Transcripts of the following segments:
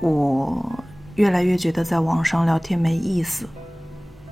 我越来越觉得在网上聊天没意思，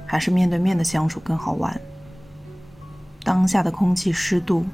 还是面对面的相处更好玩。当下的空气湿度、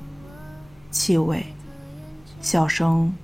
气味、笑声、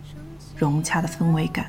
融洽的氛围感，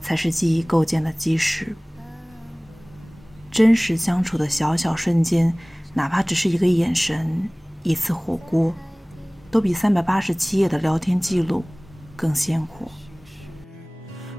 才是记忆构建的基石。真实相处的小小瞬间，哪怕只是一个眼神、一次火锅，都比三百八十七页的聊天记录更鲜活。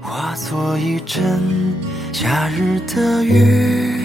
化作一阵夏日的雨，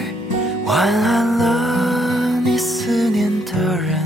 晚安了你思念的人。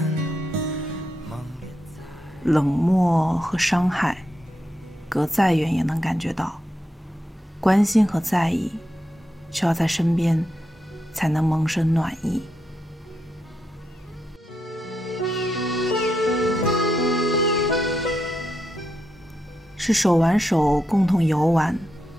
冷漠和伤害，隔再远也能感觉到；关心和在意，需要在身边。才能萌生暖意。是手挽手共同游玩，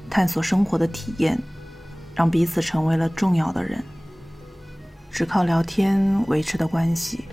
探索生活的体验，让彼此成为了重要的人。只靠聊天维持的关系，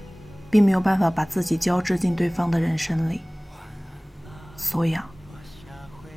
并没有办法把自己交织进对方的人生里。所以啊，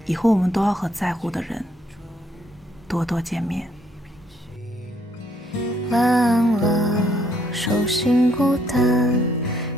以后我们都要和在乎的人多多见面。晚安了，手心孤单，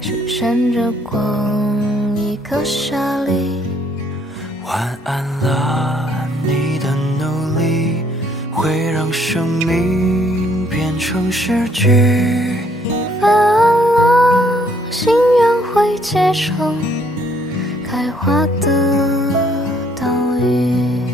是闪着光一颗沙粒。晚安了，你的努力会让生命变成诗句。晚安了，心愿会结成开花的倒影。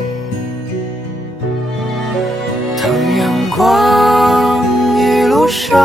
等阳光一路。上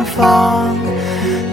远方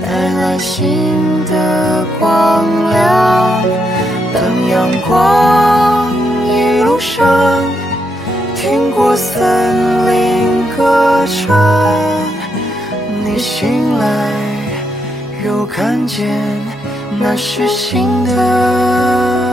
带来新的光亮。等阳光一路上听过森林歌唱，你醒来又看见那是新的。